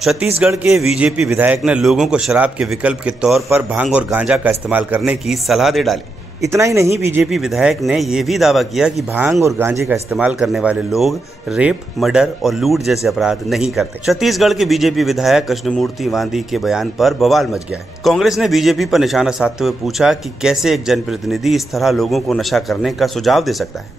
छत्तीसगढ़ के बीजेपी विधायक ने लोगों को शराब के विकल्प के तौर पर भाँग और गांजा का इस्तेमाल करने की सलाह दे डाली। इतना ही नहीं, बीजेपी विधायक ने यह भी दावा किया कि भाँग और गांजे का इस्तेमाल करने वाले लोग रेप, मर्डर और लूट जैसे अपराध नहीं करते। छत्तीसगढ़ के बीजेपी विधायक कृष्णमूर्ति वांदी के बयान पर बवाल मच गया है। कांग्रेस ने बीजेपी पर निशाना साधते हुए पूछा कि कैसे एक जनप्रतिनिधि इस तरह लोगों को नशा करने का सुझाव दे सकता है।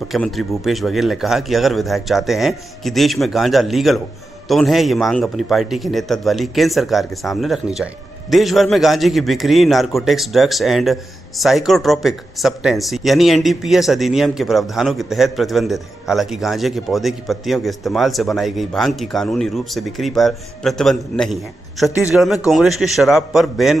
मुख्यमंत्री भूपेश बघेल ने कहा कि अगर विधायक चाहते हैं कि देश में गांजा लीगल हो तो उन्हें ये मांग अपनी पार्टी के नेतृत्व वाली केंद्र सरकार के सामने रखनी चाहिए। देश भर में गांजे की बिक्री narcotics drugs and psychotropic substance यानी एनडीपीएस अधिनियम के प्रावधानों के तहत प्रतिबंधित है। हालाँकि गांजे के पौधे की पत्तियों के इस्तेमाल से बनाई गई भाँग की कानूनी रूप से बिक्री पर प्रतिबंध नहीं है। छत्तीसगढ़ में कांग्रेस के शराब पर बैन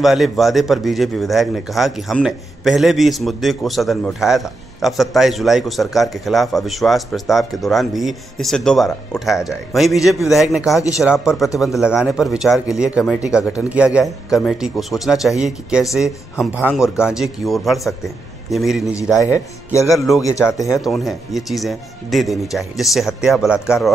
वाले वादे पर बीजेपी विधायक ने कहा कि हमने पहले भी इस मुद्दे को सदन में उठाया था। अब 27 जुलाई को सरकार के खिलाफ अविश्वास प्रस्ताव के दौरान भी इसे दोबारा उठाया जाएगा वहीं बीजेपी विधायक ने कहा कि शराब पर प्रतिबंध लगाने पर विचार के लिए कमेटी का गठन किया गया है। कमेटी को सोचना चाहिए कि कैसे हम भाँग और गांजे की ओर बढ़ सकते हैं। ये मेरी निजी राय है कि अगर लोग ये चाहते हैं तो उन्हें ये चीज़ें दे देनी चाहिए, जिससे हत्या, बलात्कार और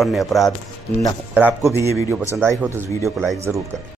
अन्य अपराध न हो। अगर आपको भी ये वीडियो पसंद आई हो तो इस वीडियो को लाइक ज़रूर करें।